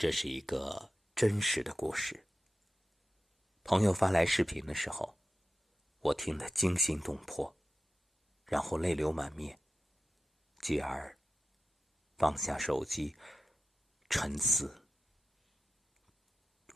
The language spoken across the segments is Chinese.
这是一个真实的故事。朋友发来视频的时候，我听得惊心动魄，然后泪流满面，继而放下手机，沉思。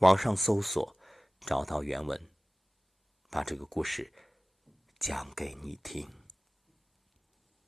网上搜索，找到原文，把这个故事讲给你听。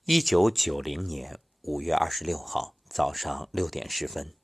一九九零年五月二十六号早上六点十分，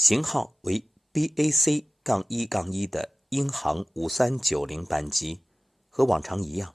型号为 BAC 杠一杠一的英航五三九零班机，和往常一样，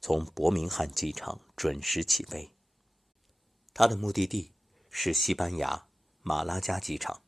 从伯明翰机场准时起飞。它的目的地是西班牙马拉加机场。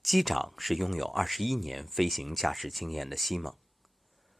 机长是拥有二十一年飞行驾驶经验的西蒙，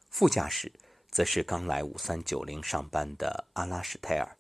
副驾驶。则是刚来五三九零上班的阿拉什泰尔。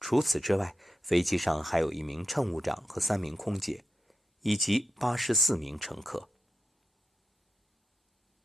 除此之外，飞机上还有一名乘务长和三名空姐，以及八十四名乘客。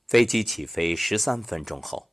飞机起飞十三分钟后，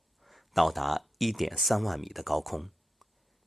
到达一点三万米的高空，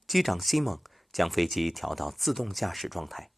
机长西蒙将飞机调到自动驾驶状态，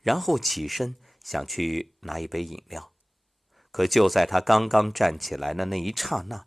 然后起身想去拿一杯饮料。可就在他刚刚站起来的那一刹那，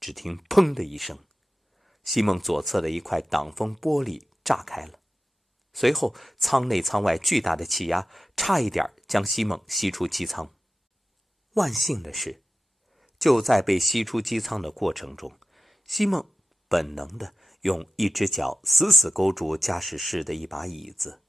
只听“砰”的一声，西蒙左侧的一块挡风玻璃炸开了，随后舱内舱外巨大的气压差一点将西蒙吸出机舱。万幸的是，就在被吸出机舱的过程中，西蒙本能的用一只脚死死勾住驾驶室的一把椅子，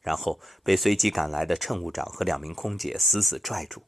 然后被随即赶来的乘务长和两名空姐死死拽住，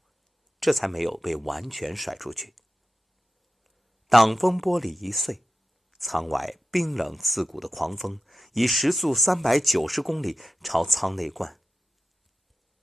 这才没有被完全甩出去。挡风玻璃一碎，舱外冰冷刺骨的狂风以时速三百九十公里朝舱内灌。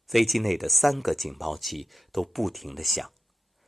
飞机内的三个警报器都不停的响，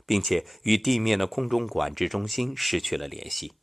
并且与地面的空中管制中心失去了联系。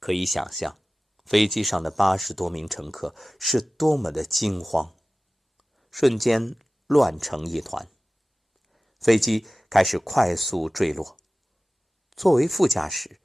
可以想象，飞机上的八十多名乘客是多么的惊慌，瞬间乱成一团。飞机开始快速坠落。作为副驾驶，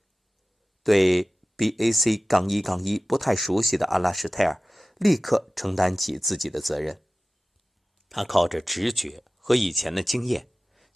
对 BAC 杠一杠一不太熟悉的阿拉什泰尔立刻承担起自己的责任。他靠着直觉和以前的经验，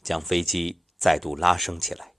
将飞机再度拉升起来，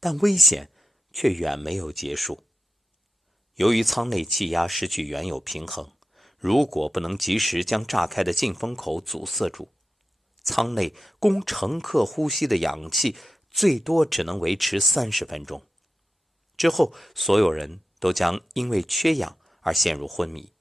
但危险却远没有结束。由于舱内气压失去原有平衡，如果不能及时将炸开的进风口阻塞住，舱内供乘客呼吸的氧气。最多只能维持三十分钟，之后所有人都将因为缺氧而陷入昏迷，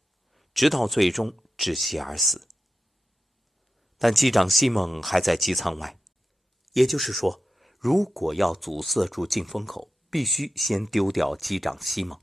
直到最终窒息而死。但机长西蒙还在机舱外，也就是说，如果要阻塞住进风口，必须先丢掉机长西蒙。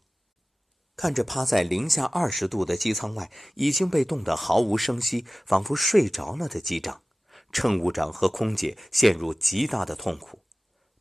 看着趴在零下二十度的机舱外，已经被冻得毫无声息，仿佛睡着了的机长、乘务长和空姐，陷入极大的痛苦。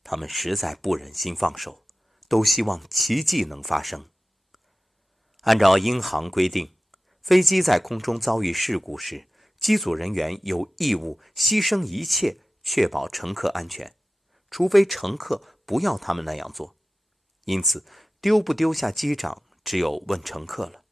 他们实在不忍心放手，都希望奇迹能发生。按照英航规定，飞机在空中遭遇事故时，机组人员有义务牺牲一切确保乘客安全，除非乘客不要他们那样做。因此，丢不丢下机长，只有问乘客了。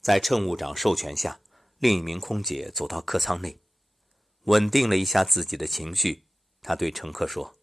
在乘务长授权下，另一名空姐走到客舱内，稳定了一下自己的情绪，她对乘客说。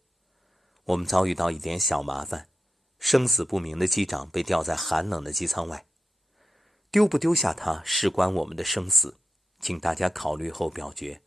我们遭遇到一点小麻烦，生死不明的机长被吊在寒冷的机舱外。丢不丢下他，事关我们的生死，请大家考虑后表决。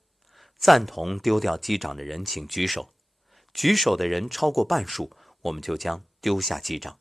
赞同丢掉机长的人，请举手。举手的人超过半数，我们就将丢下机长。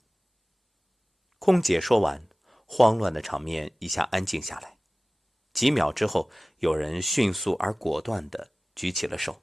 空姐说完，慌乱的场面一下安静下来。几秒之后，有人迅速而果断地举起了手，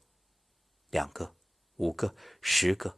两个，五个，十个。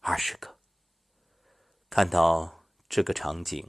二十个。看到这个场景，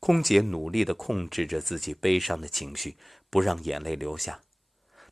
空姐努力的控制着自己悲伤的情绪，不让眼泪流下。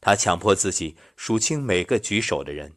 她强迫自己数清每个举手的人。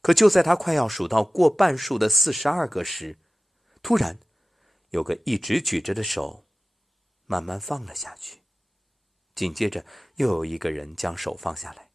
可就在她快要数到过半数的四十二个时，突然，有个一直举着的手慢慢放了下去。紧接着，又有一个人将手放下来。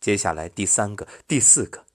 接下来，第三个、第四个，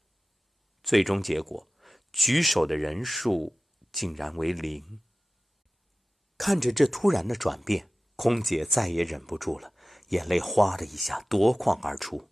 最终结果。举手的人数竟然为零。看着这突然的转变，空姐再也忍不住了，眼泪哗的一下夺眶而出。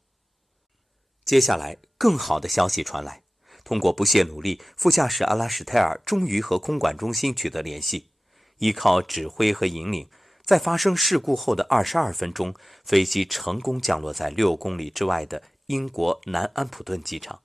接下来，更好的消息传来。通过不懈努力，副驾驶阿拉什泰尔终于和空管中心取得联系。依靠指挥和引领，在发生事故后的二十二分钟，飞机成功降落在六公里之外的英国南安普顿机场。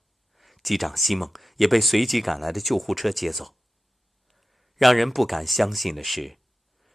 机长西蒙也被随即赶来的救护车接走。让人不敢相信的是，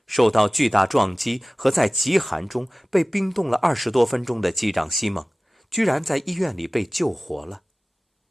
受到巨大撞击和在极寒中被冰冻了二十多分钟的机长西蒙，居然在医院里被救活了，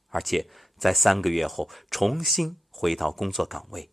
而且。在三个月后重新回到工作岗位。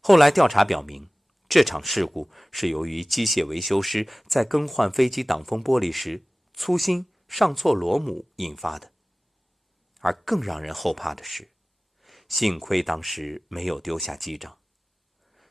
后来调查表明，这场事故是由于机械维修师在更换飞机挡风玻璃时粗心上错螺母引发的。而更让人后怕的是，幸亏当时没有丢下机长。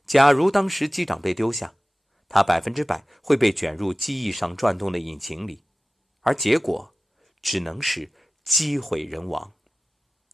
假如当时机长被丢下，他百分之百会被卷入机翼上转动的引擎里，而结果只能是机毁人亡。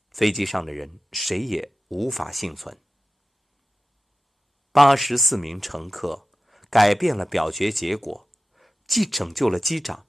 飞机上的人谁也无法幸存。八十四名乘客改变了表决结果，既拯救了机长，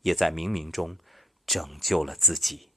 也在冥冥中拯救了自己。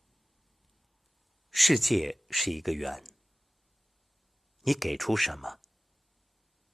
世界是一个圆，你给出什么，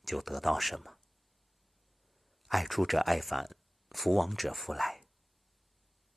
就得到什么。爱出者爱返，福往者福来。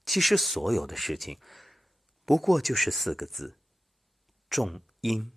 其实所有的事情。不过就是四个字：种因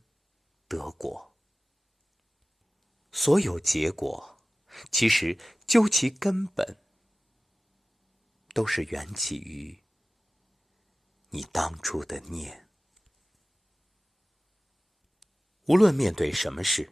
得果。所有结果，其实究其根本，都是缘起于你当初的念。无论面对什么事，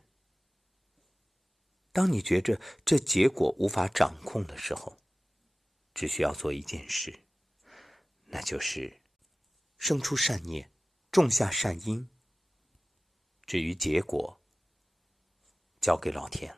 当你觉着这结果无法掌控的时候，只需要做一件事，那就是。生出善念，种下善因。至于结果，交给老天。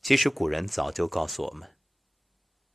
其实古人早就告诉我们：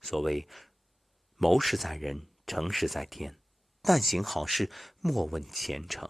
所谓“谋事在人，成事在天”，但行好事，莫问前程。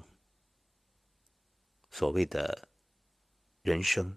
所谓的人生，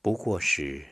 不过是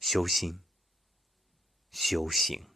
修心、修行。